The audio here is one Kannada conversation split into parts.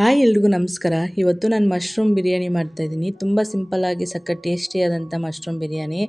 ಹಾಯ್ ಎಲ್ರಿಗೂ ನಮಸ್ಕಾರ. ಇವತ್ತು ನಾನು ಮಶ್ರೂಮ್ ಬಿರಿಯಾನಿ ಮಾಡ್ತಾಯಿದ್ದೀನಿ ತುಂಬ ಸಿಂಪಲ್ಲಾಗಿ ಸಕ್ಕ ಟೇಸ್ಟಿಯಾದಂಥ ಮಶ್ರೂಮ್ ಬಿರಿಯಾನಿ.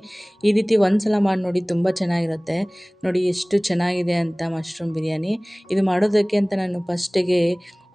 ಈ ರೀತಿ ಒಂದು ಸಲ ಮಾಡಿ ನೋಡಿ ತುಂಬ ಚೆನ್ನಾಗಿರುತ್ತೆ. ನೋಡಿ ಎಷ್ಟು ಚೆನ್ನಾಗಿದೆ ಅಂತ ಮಶ್ರೂಮ್ ಬಿರಿಯಾನಿ. ಇದು ಮಾಡೋದಕ್ಕೆ ಅಂತ ನಾನು ಫಸ್ಟಿಗೆ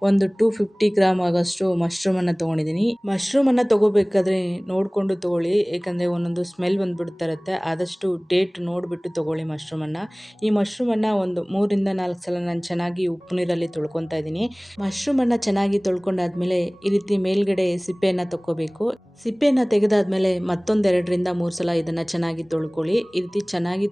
ಒಂದು ಟೂ ಫಿಫ್ಟಿ ಗ್ರಾಮ್ ಆಗೋಷ್ಟು ಮಶ್ರೂಮನ್ನು ತೊಗೊಂಡಿದ್ದೀನಿ ಮಶ್ರೂಮನ್ನು ತಗೋಬೇಕಾದ್ರೆ ನೋಡಿಕೊಂಡು ತೊಗೊಳ್ಳಿ, ಏಕೆಂದರೆ ಒಂದೊಂದು ಸ್ಮೆಲ್ ಬಂದುಬಿಡ್ತಿರುತ್ತೆ ಆದಷ್ಟು ಡೇಟ್ ನೋಡಿಬಿಟ್ಟು ತೊಗೊಳ್ಳಿ ಮಶ್ರೂಮನ್ನು ಈ ಮಶ್ರೂಮನ್ನು ಒಂದು ಮೂರಿಂದ ನಾಲ್ಕು ಸಲ ನಾನು ಚೆನ್ನಾಗಿ ಉಪ್ಪು ನೀರಲ್ಲಿ ತೊಳ್ಕೊತಾ ಇದ್ದೀನಿ. ಮಶ್ರೂಮನ್ನು ಚೆನ್ನಾಗಿ ತೊಳ್ಕೊಂಡಾದ್ಮೇಲೆ ಈ ರೀತಿ ಮೇಲ್ಗಡೆ ಸಿಪ್ಪೆಯನ್ನು ತಕ್ಕೋಬೇಕು. ಸಿಪ್ಪೆಯನ್ನು ತೆಗೆದಾದ್ಮೇಲೆ ಮತ್ತೊಂದೆರಡರಿಂದ ಮೂರು ಸಲ ಇದನ್ನು ಚೆನ್ನಾಗಿ ತೊಳ್ಕೊಳ್ಳಿ. ಈ ರೀತಿ ಚೆನ್ನಾಗಿ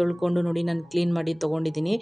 ತೊಳ್ಕೊಂಡು ನೋಡಿ ನಾನು ಕ್ಲೀನ್ ಮಾಡಿ ತೊಗೊಂಡಿದ್ದೀನಿ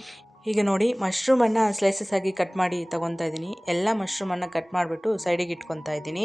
ಈಗ ನೋಡಿ ಮಶ್ರೂಮನ್ನು ಸ್ಲೈಸಸ್ ಆಗಿ ಕಟ್ ಮಾಡಿ ತೊಗೊತಾ ಇದ್ದೀನಿ. ಎಲ್ಲ ಮಶ್ರೂಮನ್ನು ಕಟ್ ಮಾಡಿಬಿಟ್ಟು ಸೈಡಿಗೆ ಇಟ್ಕೊತಾ ಇದ್ದೀನಿ.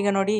ಈಗ ನೋಡಿ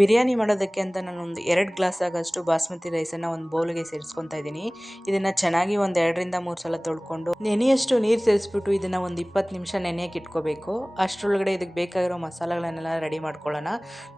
ಬಿರಿಯಾನಿ ಮಾಡೋದಕ್ಕೆ ಅಂತ ನಾನು ಒಂದು ಎರಡು ಗ್ಲಾಸ್ ಆಗೋಷ್ಟು ಬಾಸ್ಮತಿ ರೈಸನ್ನು ಒಂದು ಬೌಲ್ಗೆ ಸೇರಿಸ್ಕೊತಾ ಇದ್ದೀನಿ. ಇದನ್ನು ಚೆನ್ನಾಗಿ ಒಂದು ಎರಡರಿಂದ ಮೂರು ಸಲ ತೊಳ್ಕೊಂಡು ನೆನೆಯಷ್ಟು ನೀರು ಸೇರಿಸ್ಬಿಟ್ಟು ಇದನ್ನು ಒಂದು ಇಪ್ಪತ್ತು ನಿಮಿಷ ನೆನೆಯಕ್ಕೆ ಇಟ್ಕೋಬೇಕು. ಅಷ್ಟರೊಳಗಡೆ ಇದಕ್ಕೆ ಬೇಕಾಗಿರೋ ಮಸಾಲೆಗಳನ್ನೆಲ್ಲ ರೆಡಿ ಮಾಡ್ಕೊಳ್ಳೋಣ.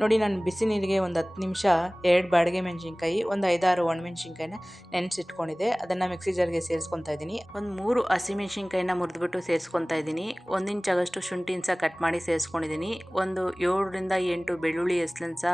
ನೋಡಿ ನಾನು ಬಿಸಿ ನೀರಿಗೆ ಒಂದು ಹತ್ತು ನಿಮಿಷ ಎರಡು ಬಾಡಿಗೆ ಮೆಣಸಿನ್ಕಾಯಿ, ಒಂದು ಐದಾರು ಒಣಮೆಣಸಿನ್ಕಾಯಿನ ನೆನೆಸಿಟ್ಕೊಂಡಿದ್ದೆ. ಅದನ್ನು ಮಿಕ್ಸಿ ಜಾರ್ಗೆ ಸೇರಿಸ್ಕೊತಾ ಇದ್ದೀನಿ. ಒಂದು ಮೂರು ಹಸಿಮೆಣಸಿನ್ಕಾಯಿ ಮೆಣಸಿನ್ಕಾಯಿನ ಮುರಿದ್ಬಿಟ್ಟು ಸೇರಿಸ್ಕೊತಾ ಇದ್ದೀನಿ. ಒಂದು ಇಂಚಾಗಷ್ಟು ಶುಂಠಿನ ಸಹ ಕಟ್ ಮಾಡಿ ಸೇರಿಸ್ಕೊಂಡಿದ್ದೀನಿ. ಒಂದು ಏಳರಿಂದ ಎಂಟು ಬೆಳ್ಳುಳ್ಳಿ ಹೆಸ್ಲನ್ನು ಸಹ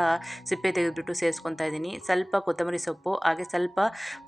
ಸಿಪ್ಪೆ ತೆಗೆದುಬಿಟ್ಟು ಸೇರಿಸ್ಕೊತಾ ಇದ್ದೀನಿ. ಸ್ವಲ್ಪ ಕೊತ್ತಂಬರಿ ಸೊಪ್ಪು, ಹಾಗೆ ಸ್ವಲ್ಪ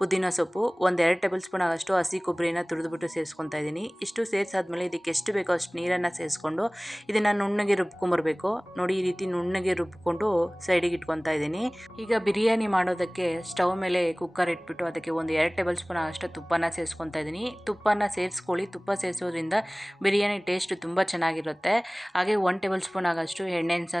ಪುದೀನ ಸೊಪ್ಪು, ಒಂದು ಎರಡು ಟೇಬಲ್ ಸ್ಪೂನ್ ಆಗಷ್ಟು ಹಸಿ ಕೊಬ್ಬರಿನ ತುರಿದ್ಬಿಟ್ಟು ಸೇರಿಸ್ಕೊತಾ ಇದ್ದೀನಿ. ಇಷ್ಟು ಸೇರಿಸಾದ್ಮೇಲೆ ಇದಕ್ಕೆ ಎಷ್ಟು ಬೇಕೋ ಅಷ್ಟು ನೀರನ್ನು ಸೇರಿಸ್ಕೊಂಡು ಇದನ್ನು ನುಣ್ಣಗೆ ರುಬ್ಕೊಂಬರ್ಬೇಕು. ನೋಡಿ, ಈ ರೀತಿ ನುಣ್ಣಗೆ ರುಬ್ಕೊಂಡು ಸೈಡಿಗೆ ಇಟ್ಕೊತಾ ಇದ್ದೀನಿ. ಈಗ ಬಿರಿಯಾನಿ ಮಾಡೋದಕ್ಕೆ ಸ್ಟವ್ ಮೇಲೆ ಕುಕ್ಕರ್ ಇಟ್ಬಿಟ್ಟು ಅದಕ್ಕೆ ಒಂದು ಎರಡು ಟೇಬಲ್ ಸ್ಪೂನ್ ಆಗಷ್ಟು ತುಪ್ಪನ ಸೇರಿಸ್ಕೊತಾ ಇದ್ದೀನಿ. ತುಪ್ಪನ ಸೇರಿಸ್ಕೊಳ್ಳಿ ತುಪ್ಪ ಸೇರಿಸೋದ್ರಿಂದ ಬಿರಿಯಾನಿ ಟೇಸ್ಟ್ ತುಂಬ ಚೆನ್ನಾಗಿರುತ್ತೆ. ಹಾಗೆ ಒನ್ ಟೇಬಲ್ ಸ್ಪೂನ್ ಆಗೋಷ್ಟು ಎಣ್ಣೆನ ಸಹ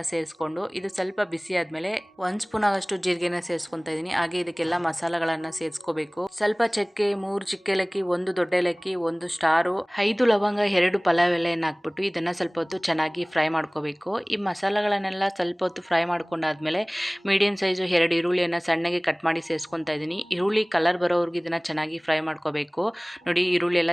ಸೇರಿಸ್ಕೊಂಡು, ಇದು ಸ್ವಲ್ಪ ಬಿಸಿ ಆದಮೇಲೆ ಒನ್ ಸ್ಪೂನ್ ಆಗೋಷ್ಟು ಜೀರಿಗೆನ ಸೇರಿಸ್ಕೊತಾ ಇದ್ದೀನಿ. ಹಾಗೆ ಇದಕ್ಕೆಲ್ಲ ಮಸಾಲೆಗಳನ್ನು ಸೇರಿಸ್ಕೋಬೇಕು. ಸ್ವಲ್ಪ ಚಕ್ಕೆ, ಮೂರು ಚಿಕ್ಕ ಒಂದು ದೊಡ್ಡ ಏಲಕ್ಕಿ, ಒಂದು ಸ್ಟಾರು, ಐದು ಲವಂಗ, ಎರಡು ಪಲಾವ್ ಎಲೆಯನ್ನು ಹಾಕ್ಬಿಟ್ಟು ಇದನ್ನು ಸ್ವಲ್ಪ ಹೊತ್ತು ಚೆನ್ನಾಗಿ ಫ್ರೈ ಮಾಡ್ಕೋಬೇಕು. ಈ ಮಸಾಲೆಗಳನ್ನೆಲ್ಲ ಸ್ವಲ್ಪ ಹೊತ್ತು ಫ್ರೈ ಮಾಡ್ಕೊಂಡಾದ್ಮೇಲೆ ಮೀಡಿಯಂ ಸೈಜು ಎರಡು ಈರುಳ್ಳಿಯನ್ನು ಸಣ್ಣಗೆ ಕಟ್ ಮಾಡಿ ಸೇರಿಸ್ಕೊತಾ ಇದ್ದೀನಿ. ಈರುಳ್ಳಿ ಕಲರ್ ಬರೋವರೆಗೂ ಇದನ್ನು ಚೆನ್ನಾಗಿ ಫ್ರೈ ಮಾಡ್ಕೋಬೇಕು. ನೋಡಿ ಈರುಳ್ಳಿ ಎಲ್ಲ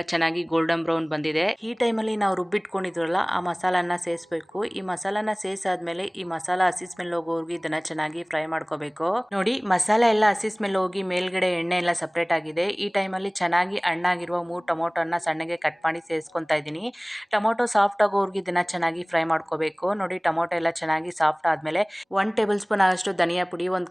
ಚೆನ್ನಾಗಿ ಗೋಲ್ಡನ್ ಬ್ರೌನ್ ಬಂದಿದೆ. ಈ ಟೈಮ್ ಅಲ್ಲಿ ನಾವು ರುಬ್ಬಿಟ್ಕೊಂಡಿದ್ರಲ್ಲ, ಆ ಮಸಾಲಾನ ಸೇರಿಸಬೇಕು ಈ ಮಸಾಲಾನ ಸೇರಿಸಾದ್ಮೇಲೆ ಈ ಮಸಾಲ ಹಸಿ ಸ್ಮೆಲ್ ಹೋಗೋವರೆಗೂ ಇದನ್ನ ಚೆನ್ನಾಗಿ ಫ್ರೈ ಮಾಡ್ಕೋಬೇಕು. ನೋಡಿ, ಮಸಾಲೆ ಎಲ್ಲ ಹಸಿ ಸ್ಮೆಲ್ ಹೋಗಿ ಮೇಲ್ಗಡೆ ಎಣ್ಣೆ ಎಲ್ಲ ಸಪ್ರೇಟ್ ಆಗಿದೆ. ಈ ಟೈಮಲ್ಲಿ ಚೆನ್ನಾಗಿ ಹಣ್ಣಾಗಿರುವ ಮೂರು ಅನ್ನ ಸಣ್ಣಗೆ ಕಟ್ ಮಾಡಿ ಸೇರಿಸ್ಕೊತಾ ಇದ್ದೀನಿ. ಟೊಮೊಟೊ ಸಾಫ್ಟ್ ಆಗೋವರೆಗೂ ಇದನ್ನ ಚೆನ್ನಾಗಿ ಫ್ರೈ ಮಾಡ್ಕೋಬೇಕು. ನೋಡಿ, ಟೊಮೊಟೊ ಎಲ್ಲ ಚೆನ್ನಾಗಿ ಸಾಫ್ಟ್ ಆದ್ಮೇಲೆ ಒನ್ ಟೇಬಲ್ ಸ್ಪೂನ್ ಆಗಷ್ಟು ಧನಿಯಾ ಪುಡಿ, ಒಂದು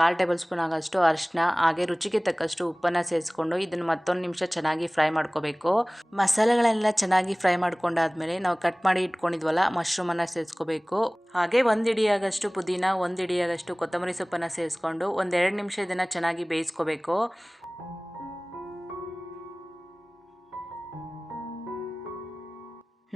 ಕಾಲ್ ಟೇಬಲ್ ಸ್ಪೂನ್ ಆಗಷ್ಟು ಅರಿಶಿನ, ಹಾಗೆ ರುಚಿಗೆ ತಕ್ಕಷ್ಟು ಉಪ್ಪನ್ನ ಸೇರಿಸ್ಕೊಂಡು ಇದನ್ನ ಮತ್ತೊಂದು ನಿಮಿಷ ಚೆನ್ನಾಗಿ ಫ್ರೈ ಮಾಡ್ಕೋಬೇಕು. ಮಸಾಲೆ ಮಸಾಲೆಗಳೆಲ್ಲ ಚೆನ್ನಾಗಿ ಫ್ರೈ ಮಾಡ್ಕೊಂಡಾದ್ಮೇಲೆ ನಾವು ಕಟ್ ಮಾಡಿ ಇಟ್ಕೊಂಡಿದ್ವಲ್ಲ ಮಶ್ರೂಮನ್ನು ಸೇರಿಸ್ಕೋಬೇಕು. ಹಾಗೆ ಒಂದು ಇಡಿಯಾಗಷ್ಟು ಪುದೀನ, ಒಂದು ಇಡಿಯಾಗಷ್ಟು ಕೊತ್ತಂಬರಿ ಸೊಪ್ಪನ್ನು ಸೇರಿಸ್ಕೊಂಡು ಒಂದೆರಡು ನಿಮಿಷ ಇದನ್ನು ಚೆನ್ನಾಗಿ ಬೇಯಿಸ್ಕೋಬೇಕು.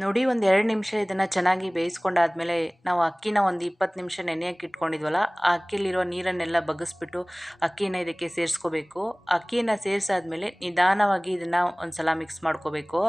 ನೋಡಿ ಒಂದು ಎರಡು ನಿಮಿಷ ಇದನ್ನು ಚೆನ್ನಾಗಿ ಬೇಯಿಸ್ಕೊಂಡಾದ್ಮೇಲೆ ನಾವು ಅಕ್ಕಿನ ಒಂದು ಇಪ್ಪತ್ತು ನಿಮಿಷ ನೆನೆಯಕ್ಕೆ ಇಟ್ಕೊಂಡಿದ್ವಲ್ಲ, ಆ ಅಕ್ಕಿಲಿರೋ ನೀರನ್ನೆಲ್ಲ ಬಗ್ಗಿಸ್ಬಿಟ್ಟು ಅಕ್ಕಿನ ಇದಕ್ಕೆ ಸೇರಿಸ್ಕೋಬೇಕು. ಅಕ್ಕಿನ ಸೇರಿಸಾದ್ಮೇಲೆ ನಿಧಾನವಾಗಿ ಇದನ್ನು ಒಂದು ಸಲ ಮಿಕ್ಸ್ ಮಾಡ್ಕೋಬೇಕು.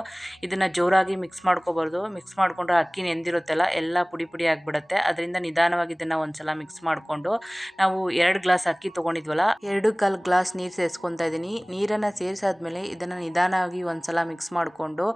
ಇದನ್ನು ಜೋರಾಗಿ ಮಿಕ್ಸ್ ಮಾಡ್ಕೋಬಾರ್ದು. ಮಿಕ್ಸ್ ಮಾಡಿಕೊಂಡ್ರೆ ಅಕ್ಕಿ ನೆಂದಿರುತ್ತಲ್ಲ ಎಲ್ಲ ಪುಡಿ ಪುಡಿ ಆಗಿಬಿಡುತ್ತೆ. ಅದರಿಂದ ನಿಧಾನವಾಗಿ ಇದನ್ನು ಒಂದು ಸಲ ಮಿಕ್ಸ್ ಮಾಡಿಕೊಂಡು ನಾವು ಎರಡು ಗ್ಲಾಸ್ ಅಕ್ಕಿ ತೊಗೊಂಡಿದ್ವಲ್ಲ, ಎರಡು ಕಾಲು ಗ್ಲಾಸ್ ನೀರು ಸೇರಿಸ್ಕೊತಾ ಇದ್ದೀನಿ ನೀರನ್ನು ಸೇರಿಸಾದ್ಮೇಲೆ ಇದನ್ನು ನಿಧಾನವಾಗಿ ಒಂದು ಸಲ ಮಿಕ್ಸ್ ಮಾಡಿಕೊಂಡು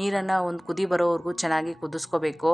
ನೀರನ್ನು ಒಂದು ಕುದಿ ಬರೋ ಚೆನ್ನಾಗಿ ಕುದಿಸ್ಕೋಬೇಕು.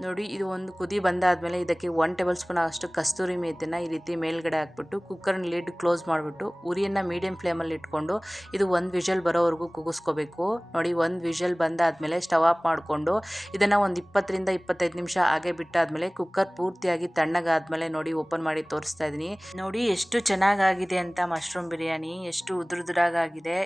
ನೋಡಿ, ಇದು ಒಂದು ಕುದಿ ಬಂದಾದಮೇಲೆ ಇದಕ್ಕೆ ಒನ್ ಟೇಬಲ್ ಸ್ಪೂನ್ ಅಷ್ಟು ಕಸ್ತೂರಿ ಮೇಥಿನ ಈ ರೀತಿ ಮೇಲ್ಗಡೆ ಹಾಕ್ಬಿಟ್ಟು ಕುಕ್ಕರ್ನ ಲಿಡ್ ಕ್ಲೋಸ್ ಮಾಡಿಬಿಟ್ಟು ಉರಿಯನ್ನು ಮೀಡಿಯಂ ಫ್ಲೇಮಲ್ಲಿ ಇಟ್ಕೊಂಡು ಇದು ಒಂದು ವಿಷಲ್ ಬರೋವರೆಗೂ ಕುಗಿಸ್ಕೋಬೇಕು ನೋಡಿ, ಒಂದು ವಿಷಲ್ ಬಂದಾದಮೇಲೆ ಸ್ಟವ್ ಆಫ್ ಮಾಡಿಕೊಂಡು ಇದನ್ನು ಒಂದು ಇಪ್ಪತ್ತರಿಂದ ಇಪ್ಪತ್ತೈದು ನಿಮಿಷ ಹಾಗೆ ಬಿಟ್ಟಾದಮೇಲೆ ಕುಕ್ಕರ್ ಪೂರ್ತಿಯಾಗಿ ತಣ್ಣಗಾದಮೇಲೆ ನೋಡಿ ಓಪನ್ ಮಾಡಿ ತೋರಿಸ್ತಾ ಇದ್ದೀನಿ. ನೋಡಿ, ಎಷ್ಟು ಚೆನ್ನಾಗಾಗಿದೆ ಅಂತ ಮಶ್ರೂಮ್ ಬಿರಿಯಾನಿ. ಎಷ್ಟು ಉದುರುದುರಾಗಿದೆ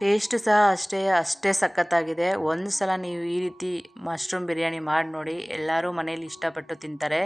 ಟೇಸ್ಟ್ ಸಹ ಅಷ್ಟೇ ಅಷ್ಟೇ ಸಖತ್ತಾಗಿದೆ. ಒಂದು ಸಲ ನೀವು ಈ ರೀತಿ ಮಶ್ರೂಮ್ ಬಿರಿಯಾನಿ ಮಾಡಿ ನೋಡಿ, ಎಲ್ಲರೂ ಮನೇಲಿ ಇಷ್ಟಪಟ್ಟು ತಿಂತಾರೆ.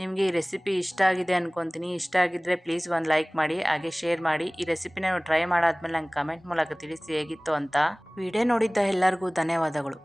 ನಿಮಗೆ ಈ ರೆಸಿಪಿ ಇಷ್ಟ ಆಗಿದೆ ಅನ್ಕೊತೀನಿ. ಇಷ್ಟ ಆಗಿದ್ದರೆ ಪ್ಲೀಸ್ ಒಂದು ಲೈಕ್ ಮಾಡಿ, ಹಾಗೆ ಶೇರ್ ಮಾಡಿ. ಈ ರೆಸಿಪಿನ ಟ್ರೈ ಮಾಡಾದ್ಮೇಲೆ ನಂಗೆ ಕಮೆಂಟ್ ಮೂಲಕ ತಿಳಿಸಿ ಹೇಗಿತ್ತು ಅಂತ. ವಿಡಿಯೋ ನೋಡಿದ್ದ ಎಲ್ಲರಿಗೂ ಧನ್ಯವಾದಗಳು.